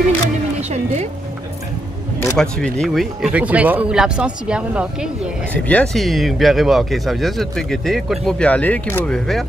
la nomination day. Mon parti fini, oui, effectivement. Ou, ou l'absence, tu bien remarqué. est- C'est bien si bien remarqué, ça veut dire que te fais guetter, quand je peux aller, qui mauvais faire.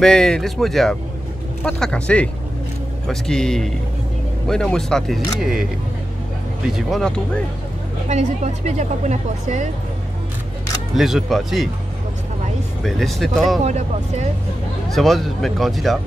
Mais laisse-moi dire, pas tracasser. Parce que moi, dans mon stratégie, et les on a trouvé. Mais les autres partis peuvent déjà pas prendre la parcelle. Les autres partis, Donc, mais laisse Pas faire temps, va de mettre candidat.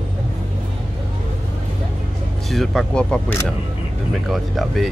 Si je ne pas quoi, pas pour de mettre candidat. Mais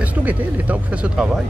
laisse-nous guetter les temps pour faire ce travail?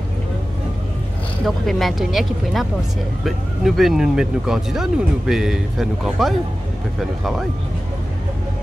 Donc, on peut maintenir qu'il peut n'importe Mais nous pouvons nous mettre nos candidats, nous, nous pouvons faire nos campagnes, nous pouvons faire notre travail.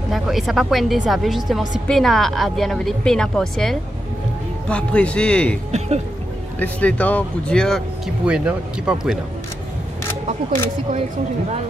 D'accord. Et ça pas pour un désaveu, justement, si peine à, dire, peine à partiel. Pas pressé. Laisse les temps pour dire qui non, qui pas non. Par contre, connaissez quand l'élection générale?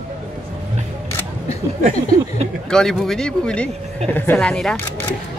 Quand il peut venir. C'est l'année-là.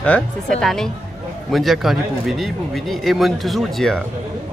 Hein? C'est cette année. Moi dire quand il peut venir. Et moi toujours dire,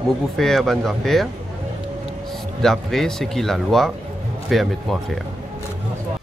moi pour faire bonnes affaires, d'après ce que la loi permet de faire.